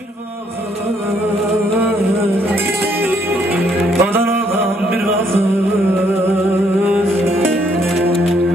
bir vakit Adana'dan bir vakit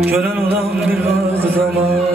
Gören olan bir vakit ama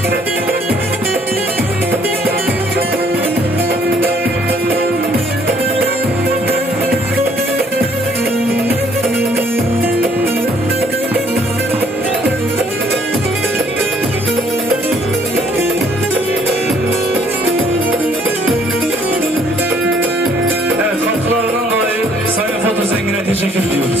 Sayın Foto Zengin'e teşekkür ediyoruz.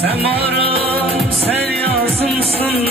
Sen varım, sen yazımsın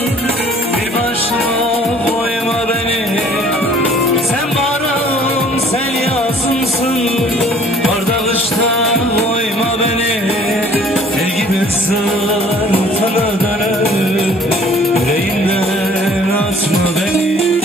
Bir başıma koyma beni. Sen varım, sen yazımsın Orada kışta koyma beni. El gibi sırtını dönüp Yüreğinden atma beni.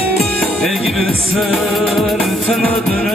El gibi sırtını dönüp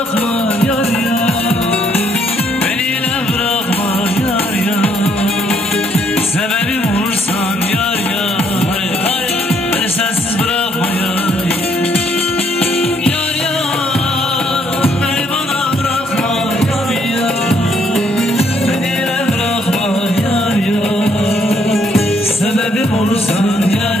olursan yar yar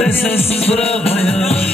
Beni sensiz bırakma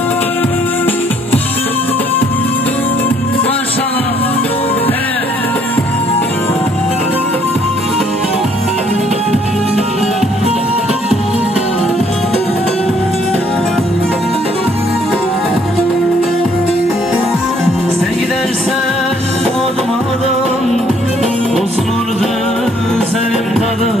tadım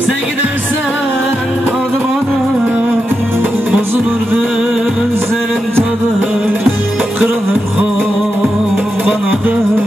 Sen gidersen adım adım Bozulurdu senin tadım Kırılır kol kanadım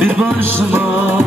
Bir başıma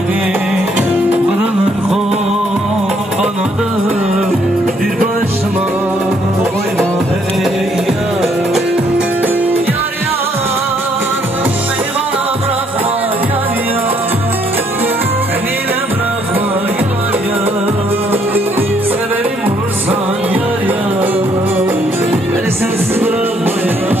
Amen.